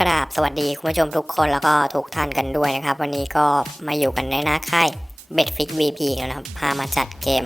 กราบสวัสดีคุณผู้ชมทุกคนแล้วก็ทุกท่านกันด้วยนะครับ วันนี้ก็มาอยู่กันในหน้าค่ายเบ็ดฟิก VP แล้วนะครับพามาจัดเกม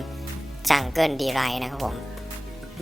จังเกิลดีไรนะครับผม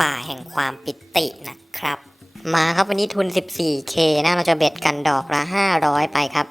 ป่าแห่งความปิตินะครับ มาครับวันนี้ทุน 14K นะเราจะเบ็ดกันดอกละ 500 ไปครับ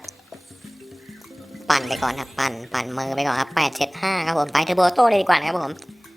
ปั่นไปก่อนครับปั่นปั่นมือไปก่อนครับ875ครับผมไปเทอร์โบโต้เลยดีกว่านะครับผม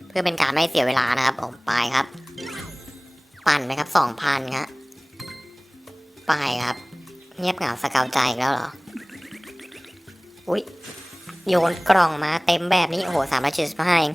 เพื่อเป็นการไม่เสียเวลานะครับผมไปครับ ปั่นไปครับ2,000ครับ ไปครับ เงียบเหงาสกาวใจอีกแล้วเหรอ อุ้ยโยนกล่องมาเต็มแบบนี้โอ้โหสามร้อยเจ็ดสิบห้าเอง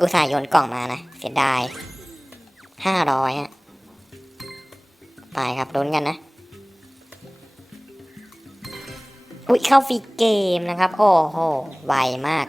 อุตส่าห์โยนกล่องมานะเสียดายห้าร้อยฮะไปครับลุ้นกันนะ อุ้ยเข้าฟรีเกมนะครับ โอ้โหไวมาก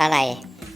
อะไร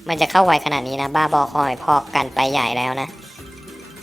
มันจะเข้าไวขนาดนี้นะ บ้าบอคอยพอกกันไปใหญ่แล้วนะ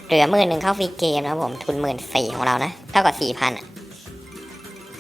เหลือหมื่นหนึ่งเข้าฟรีเกมนะครับผมทุนหมื่นสี่ของเรานะเท่ากับสี่พันอะ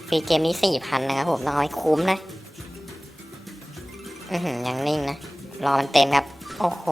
ฟรีเกมนี้สี่พันนะครับผมต้องเอาให้คุ้มนะอือหือยังนิ่งนะ รอมันเต็มครับ โอ้โห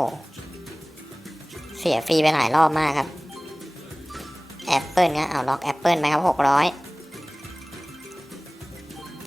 เสียฟรีไปหลายรอบมากครับแอปเปิลนะเอาล็อกแอปเปิลไปครับหกร้อย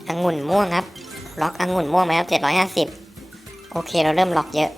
องุ่นม่วงครับ ล็อกองุ่นม่วงไหมครับเจ็ดร้อยห้าสิบโอเคเราเริ่มล็อกเยอะ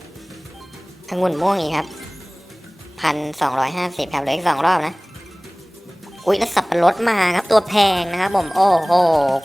องุ่นม่วงอีกครับ พันสองร้อยห้าสิบครับเหลืออีกสองรอบนะ อุ้ยแล้วสับปะรดมาครับตัวแพงนะครับผม โอ้โห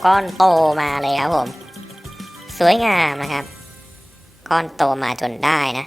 ก้อนโตมาเลยครับผม สวยงามนะครับ ก้อนโตมาจนได้นะ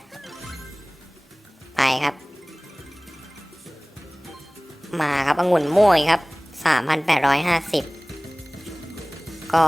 ไปครับ มาครับองุ่นม่วงอีกครับสามพันแปดร้อยห้าสิบก็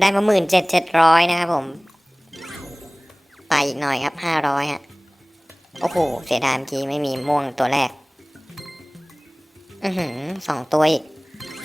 ได้มาหมื่นเจ็ดเจ็ดร้อยนะครับผม ไปอีกหน่อยครับห้าร้อยฮะ โอ้โห เสียดายเมื่อกี้ไม่มีม่วงตัวแรก อือหือสองตัวอีก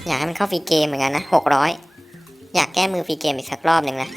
อยากให้มันเข้าฟรีเกมเหมือนกันนะหกร้อยอยากแก้มือฟรีเกมอีกสักรอบหนึ่งนะ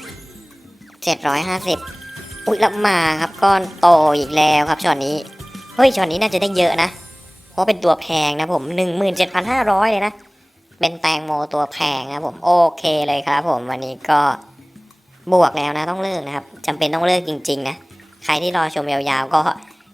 เจ็ดร้อยห้าสิบอุ้ยแล้วมาครับก้อนโตอีกแล้วครับช็อตนี้ เฮ้ยช็อตนี้น่าจะได้เยอะนะ เพราะเป็นตัวแพงนะผมหนึ่งหมื่นเจ็ดพันห้าร้อยเลยนะ เป็นแตงโมตัวแพงนะผมโอเคเลยครับผมวันนี้ก็บวกแล้วนะต้องเลิกนะครับจำเป็นต้องเลิกจริง ๆ นะ ใครที่รอชมยาวๆก็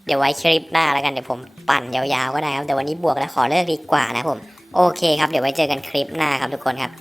เดี๋ยวไว้คลิปหน้าแล้วกันเดี๋ยวผมปั่นยาวๆก็ได้ครับแต่วันนี้บวกแล้วขอเลิกดีกว่านะผมโอเคครับเดี๋ยวไว้เจอกันคลิปหน้าครับทุกคนครับ